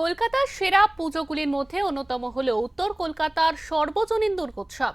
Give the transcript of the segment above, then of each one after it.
কলকাতার সেরা পুজোগুলির মধ্যে অন্যতম হল উত্তর কলকাতার সর্বজনীন দুর্গোৎসব।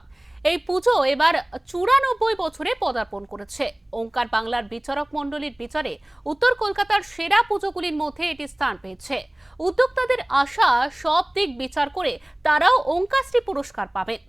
এই পুজো এবার চুরানব্বই বছরে পদার্পণ করেছে। ওঙ্কার বাংলার বিচারক মণ্ডলীর বিচারে উত্তর কলকাতার সেরা পুজোগুলির মধ্যে এটি স্থান পেয়েছে। উদ্যোক্তাদের আশা, সব দিক বিচার করে তারাও ওঙ্কাশ্রী পুরস্কার পাবেন।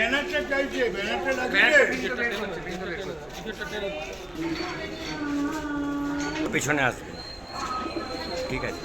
ব্যানারটা চাইছে ব্যানারটা লাগিয়ে পেছনে আসবে। ঠিক আছে।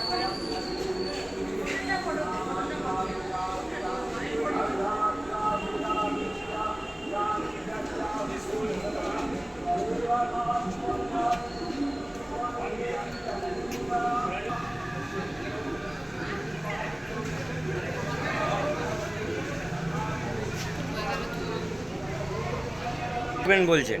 দেখবেন বলছেন।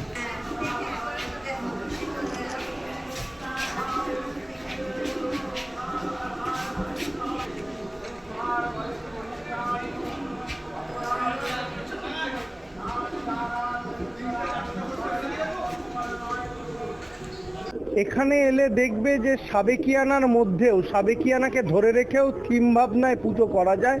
এখানে এলে দেখবে যে সাবেকিয়ানার মধ্যেও, সাবেকিয়ানাকে ধরে রেখেও থিম ভাবনায় পুজো করা যায়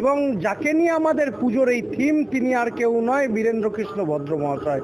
এবং যাকে নিয়ে আমাদের পুজোর এই থিম তিনি আর কেউ নয় বীরেন্দ্র কৃষ্ণ ভদ্র মহাশয়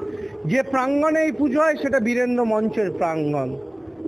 যে প্রাঙ্গণে এই পুজো হয় সেটা বীরেন্দ্র মঞ্চের প্রাঙ্গণ।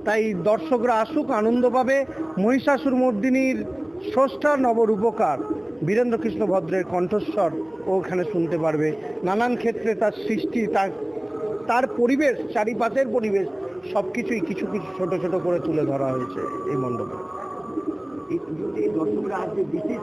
তাই দর্শকরা আসুক, আনন্দ পাবে। মহিষাসুর মর্দিনীর স্রষ্টা নবরূপকার বীরেন্দ্র কৃষ্ণ ভদ্রের কণ্ঠস্বর ওখানে শুনতে পারবে। নানান ক্ষেত্রে তার সৃষ্টি, তার তার পরিবেশ চারিপাশের পরিবেশ সব কিছুই কিছু কিছু ছোট ছোট করে তুলে ধরা হয়েছে এই মণ্ডপে। এই দর্শকরা আসবে বিশেষ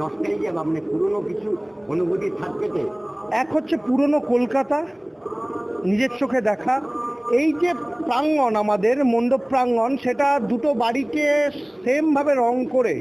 নস্টাইজিয়া বা মানে পুরনো কিছু অনুভূতি থাকবে এক হচ্ছে পুরনো কলকাতা নিজের চোখে দেখা। এই যে প্রাঙ্গণ আমাদের মণ্ডপ প্রাঙ্গণ সেটা দুটো বাড়িকে সেমভাবে রং করে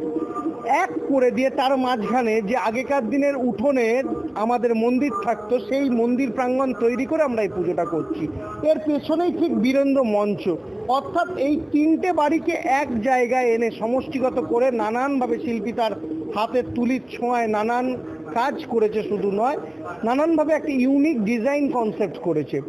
এক করে দিয়ে তার মাঝখানে যে আগেকার দিনের উঠোনে আমাদের মন্দির থাকতো, সেই মন্দির প্রাঙ্গণ তৈরি করে আমরা এই পুজোটা করছি। এর পেছনেই ঠিক বীরেন্দ্র মঞ্চ। অর্থাৎ এই তিনটে বাড়িকে এক জায়গায় এনে সমষ্টিগত করে নানানভাবে শিল্পী তার হাতের তুলির ছোঁয়ায় নানান কাজ করেছে, শুধু নয়, নানানভাবে একটা ইউনিক ডিজাইন কনসেপ্ট করেছে।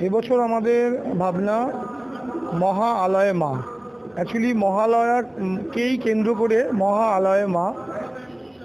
এবছর আমাদের ভাবনা মহা আলয় মা। অ্যাকচুয়ালি মহালয়াকেই কেন্দ্র করে মহা আলয় মা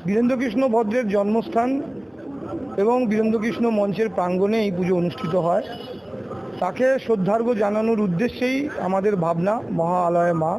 বীরেন্দ্রকৃষ্ণ ভদ্রের জন্মস্থান এবং বীরেন্দ্রকৃষ্ণ মঞ্চের প্রাঙ্গণে এই পুজো অনুষ্ঠিত হয়। তাকে শ্রদ্ধার্ঘ্য জানানোর উদ্দেশ্যেই আমাদের ভাবনা মহা আলয় মা।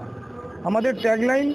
আমাদের ট্যাগলাইন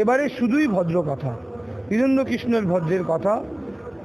এবারে শুধুই ভদ্র কথা বীরেন্দ্রকৃষ্ণের ভদ্রের কথা।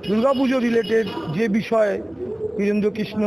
দুর্গাপুজো রিলেটেড যে বিষয়ে বীরেন্দ্রকৃষ্ণ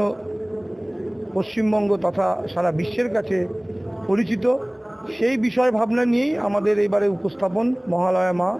পশ্চিমবঙ্গ তথা সারা বিশ্বের কাছে পরিচিত সেই বিষয় ভাবনা নিয়েই আমাদের এবারে উপস্থাপন মহালয়া মা।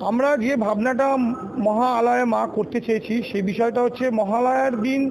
আমরা যে ভাবনাটা মহা আলয়ে মা করতে চেয়েছি, সেই বিষয়টা হচ্ছে মহালয়ার দিন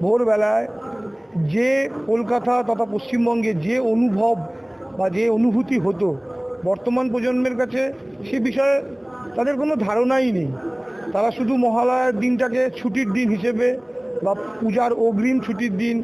ভোরবেলায় যে কলকাতা তথা পশ্চিমবঙ্গে যে অনুভব বা যে অনুভূতি হতো বর্তমান প্রজন্মের কাছে, সে বিষয়ে তাদের কোনো ধারণাই নেই। তারা শুধু মহালয়ার দিনটাকে ছুটির দিন হিসেবে বা পূজার অগ্রিম ছুটির দিন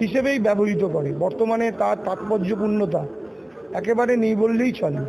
হিসেবেই ব্যবহৃত করে। বর্তমানে তার তাৎপর্যপূর্ণতা একেবারে নেই বললেই চলে।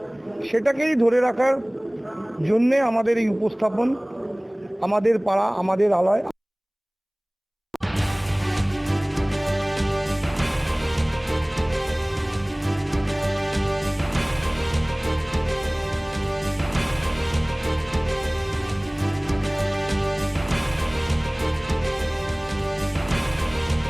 সেটাকেই ধরে রাখার জন্যে আমাদের এই উপস্থাপন, আমাদের পাড়া, আমাদের আলয়